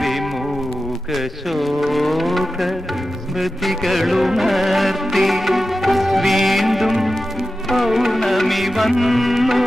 വിമുഖ ശോക സ്മൃതികളുണർത്തി വീണ്ടും പൗർണമി വന്നു.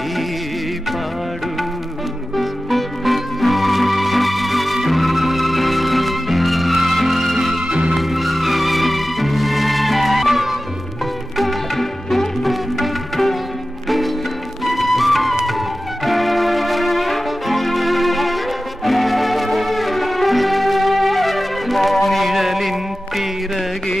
പിറകെ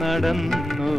നടന്നു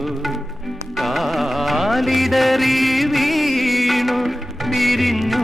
കാലിടറി വീണു പിരിഞ്ഞു.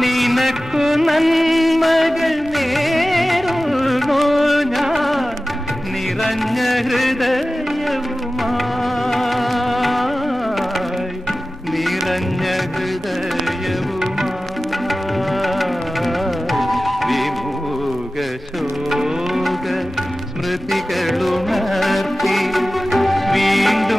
നിനക്കു നന്മകൾ നേരുന്നു ഞാൻ നിറഞ്ഞ ഹൃദയവുമായി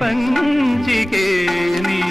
పంచికే నీ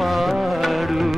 పాడు.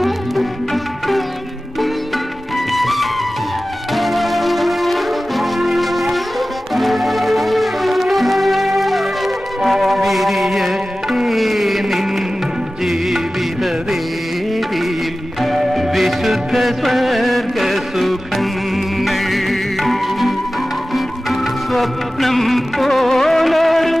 സ്വപ്നം പോലൊരു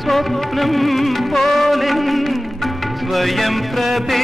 സ്വപ്നം പോലെ സ്വയം പ്രഭേ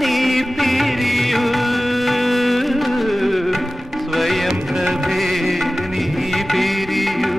നീ പിരിയൂ. സ്വയം പ്രഭേ നീ പിരിയൂ.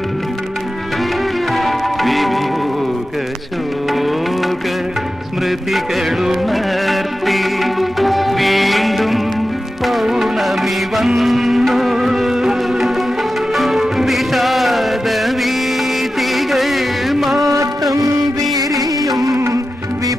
വിനിയോഗ ശോക സ്മൃതികളുണർത്തി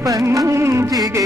ಪಂಜಿಗೆ